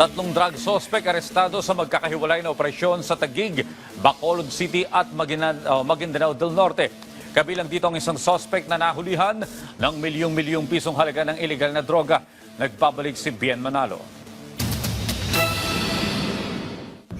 Tatlong drug suspect arestado sa magkakahiwalay na operasyon sa Taguig, Bacolod City at Maguindanao del Norte. Kabilang dito ang isang suspect na nahulihan ng milyong-milyong pisong halaga ng ilegal na droga. Nagbabalik si Bien Manalo.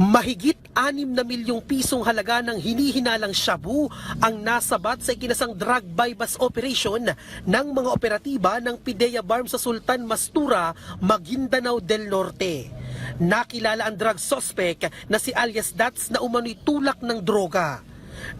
Mahigit 6 na milyong pisong halaga ng hinihinalang shabu ang nasabat sa ikinasang drug bypass operation ng mga operatiba ng Pidea Barm sa Sultan Mastura, Maguindanao del Norte. Nakilala ang drug suspect na si alias Dats na umano'y tulak ng droga.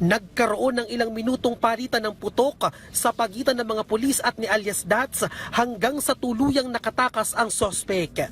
Nagkaroon ng ilang minutong palitan ng putok sa pagitan ng mga pulis at ni alias Dats hanggang sa tuluyang nakatakas ang sospek.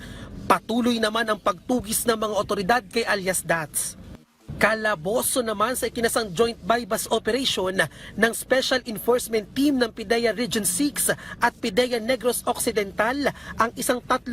Patuloy naman ang pagtugis ng mga otoridad kay alias Dats. Kalaboso naman sa ikinasang joint bypass operation ng Special Enforcement Team ng PIDEA Region 6 at PIDEA Negros Occidental ang isang 38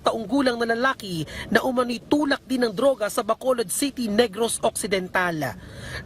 taong gulang na lalaki na umano'y tulak din ng droga sa Bacolod City, Negros Occidental.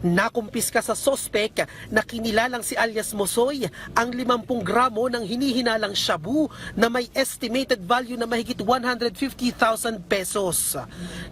Nakumpiska sa sospek na kinilalang si alias Mosoy ang 50 gramo ng hinihinalang shabu na may estimated value na mahigit 150,000 pesos.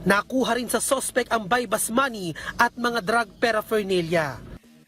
Nakuha rin sa sospek ang bypass money at mga drug paraphernalia.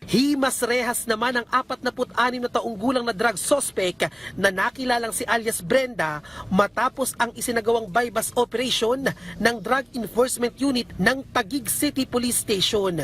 Himas rehas naman ang 46 na taong gulang na drug suspect na nakilalang si alias Brenda matapos ang isinagawang bypass operation ng Drug Enforcement Unit ng Taguig City Police Station.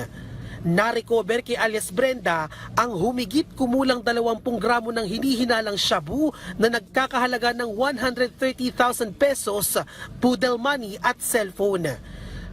Narecover kay alias Brenda ang humigit kumulang 20 gramo ng hinihinalang shabu na nagkakahalaga ng 130,000 pesos, poodle money at cellphone.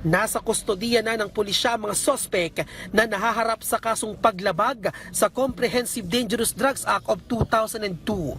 Nasa kustodiya na ng pulisya mga sospek na nahaharap sa kasong paglabag sa Comprehensive Dangerous Drugs Act of 2002.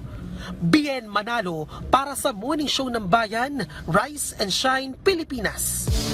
Bien Manalo para sa Morning Show ng Bayan, Rise and Shine, Pilipinas.